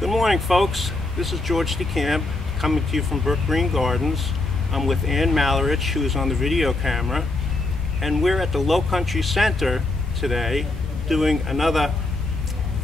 Good morning, folks. This is George DeCamp coming to you from Brookgreen Gardens. I'm with Ann Malerich, who is on the video camera, and we're at the Low Country Center today doing another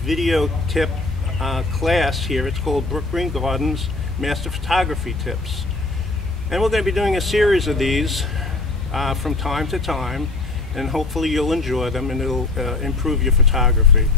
video tip uh, class here. It's called Brookgreen Gardens Master Photography Tips. And we're going to be doing a series of these uh, from time to time, and hopefully you'll enjoy them and it'll uh, improve your photography.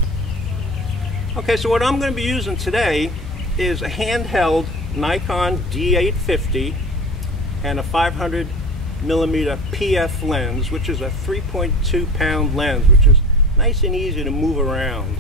Okay, so what I'm going to be using today is a handheld Nikon D850 and a 500 millimeter PF lens, which is a 3.2 pound lens, which is nice and easy to move around.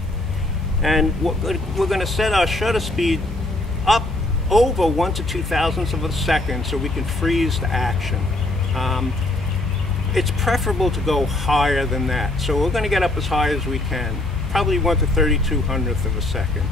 And we're going to set our shutter speed up over one to two thousandths of a second so we can freeze the action. Um, it's preferable to go higher than that. So we're going to get up as high as we can probably 1 to 32 hundredth of a second.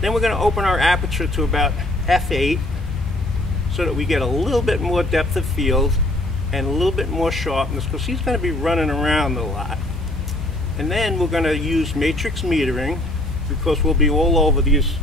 Then we're going to open our aperture to about f8 so that we get a little bit more depth of field and a little bit more sharpness because he's going to be running around a lot. And then we're going to use matrix metering because we'll be all over these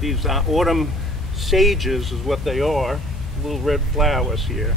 these uh, autumn sages is what they are, little red flowers here.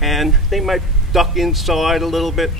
And they might duck inside a little bit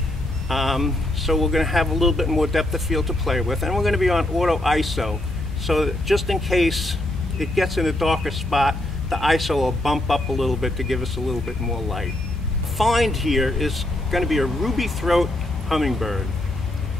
um, so we're going to have a little bit more depth of field to play with. And we're going to be on auto ISO. So just in case it gets in a darker spot, the ISO will bump up a little bit to give us a little bit more light. Find here is going to be a ruby throat hummingbird.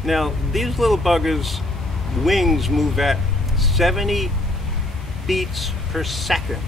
Now these little buggers wings move at 70 beats per second.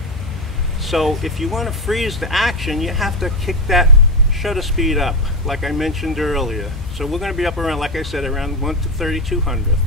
So if you want to freeze the action, you have to kick that shutter speed up, like I mentioned earlier. So we're going to be up around, like I said, around 1 to 3200.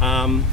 Um,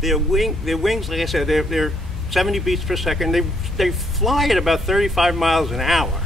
their, wing, their wings, like I said, they're, they're 70 beats per second. They, they fly at about 35 miles an hour.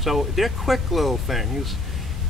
So they're quick little things.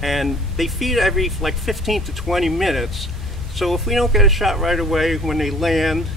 And they feed every like 15 to 20 minutes. So if we don't get a shot right away when they land,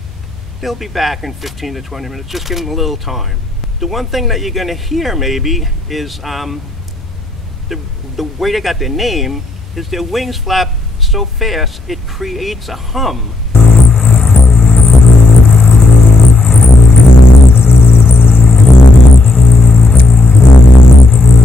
they'll be back in 15 to 20 minutes. Just give them a little time. The one thing that you're going to hear maybe is um, the, the way they got their name is their wings flap so fast it creates a hum.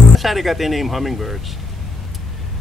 That's how they got their name hummingbirds.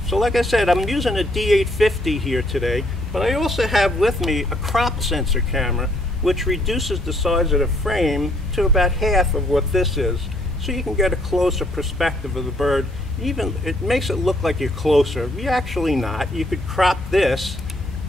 So like I said, I'm using a D850 here today, but I also have with me a crop sensor camera which reduces the size of the frame to about half of what this is so you can get a closer perspective of the bird. Even it makes it look like you're closer. You're actually not. You could crop this,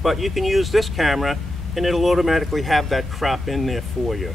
but you can use this camera and it'll automatically have that crop in there for you.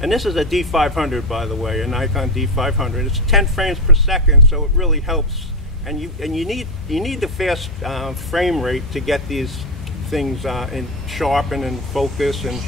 And this is a D500 by the way, a Nikon D500. It's 10 frames per second, so it really helps. And you and you need you need the fast uh, frame rate to get these things uh, in sharpen and focus and,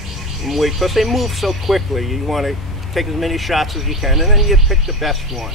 and wait because they move so quickly. You want to take as many shots as you can, and then you pick the best one.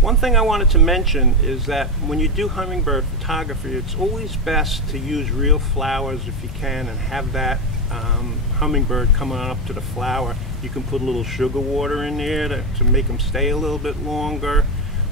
One thing I wanted to mention is that when you do hummingbird photography, it's always best to use real flowers if you can and have that um, hummingbird coming up to the flower. You can put a little sugar water in there to, to make them stay a little bit longer,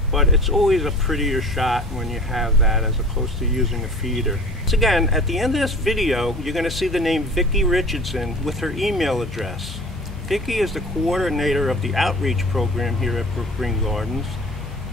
but it's always a prettier shot when you have that as opposed to using a feeder. So again, at the end of this video, you're going to see the name Vicki Richardson with her email address. Vicki is the coordinator of the outreach program here at Brookgreen Gardens.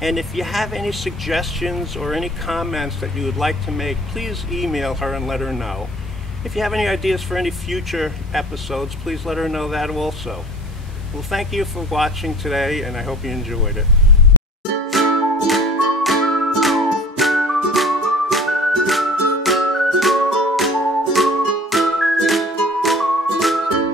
And if you have any suggestions or any comments that you would like to make, please email her and let her know. If you have any ideas for any future episodes, please let her know that also. Well, thank you for watching today, and I hope you enjoyed it.